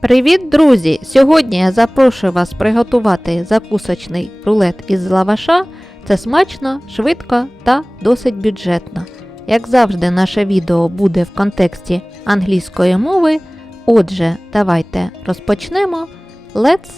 Привіт, друзі! Сьогодні я запрошую вас приготувати закусочний рулет із лаваша. Це смачно, швидко та досить бюджетно. Як завжди, наше відео буде в контексті англійської мови. Отже, давайте розпочнемо. Let's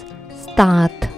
start.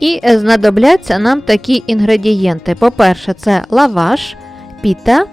І знадобляться нам такі інгредієнти. По-перше, це лаваш, піта,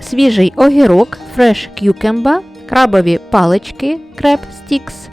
свіжий огірок, fresh cucumber, крабові палички, crab sticks,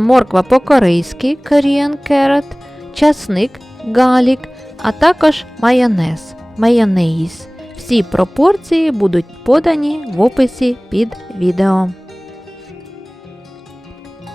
морква по-корейськи, Korean carrot, часник, garlic, а також майонез, майонез. Всі пропорції будуть подані в описі під відео.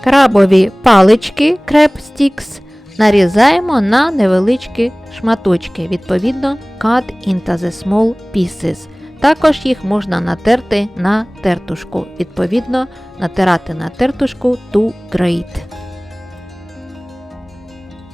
Крабові палички, crab sticks, нарізаємо на невеличкі шматочки, відповідно cut into the small pieces. Також їх можна натерти на тертушку. Відповідно, натирати на тертушку to grate.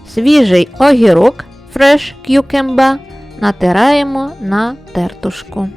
Свіжий огірок fresh cucumber натираємо на тертушку.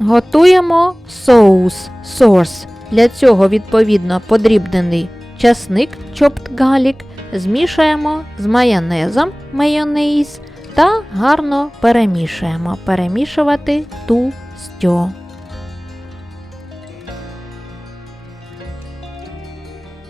Готуємо соус соус. Для цього відповідно подрібнений часник chopped garlic змішуємо з майонезом майонез та гарно перемішуємо. Перемішувати ту стьо.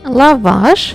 Лаваш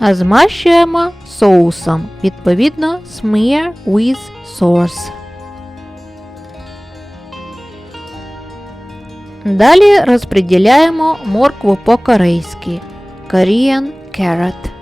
змащуємо соусом. Відповідно, smear with sauce. Далі розподіляємо моркву по-корейськи Korean carrot.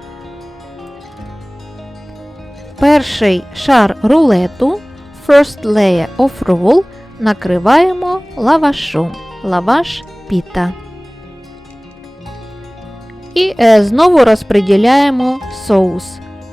Перший шар рулету First layer of roll накриваємо лавашом. Лаваш піта. І е, знову розподіляємо соус.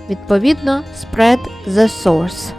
Відповідно, spread the sauce.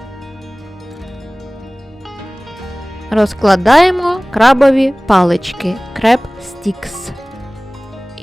Розкладаємо крабові палички crab sticks.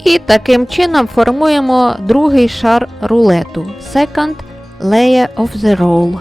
І таким чином формуємо другий шар рулету Second layer of the roll.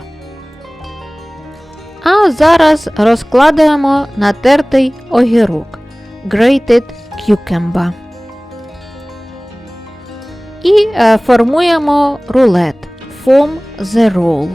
А зараз розкладаємо натертий огірок Grated cucumber. І е, формуємо рулет Form the roll.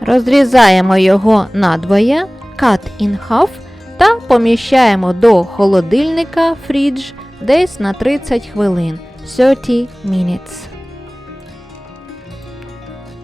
Розрізаємо його надвоє Cut in half та поміщаємо до холодильника фрідж десь на 30 хвилин 30 minutes.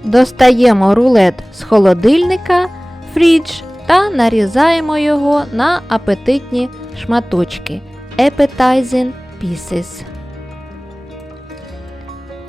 Достаємо рулет з холодильника фрідж та нарізаємо його на апетитні шматочки Appetizing pieces.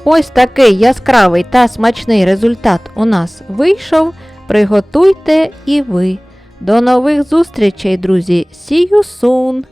Ось такий яскравий та смачний результат у нас вийшов. Приготуйте і ви. До нових зустрічей, друзі! See you soon!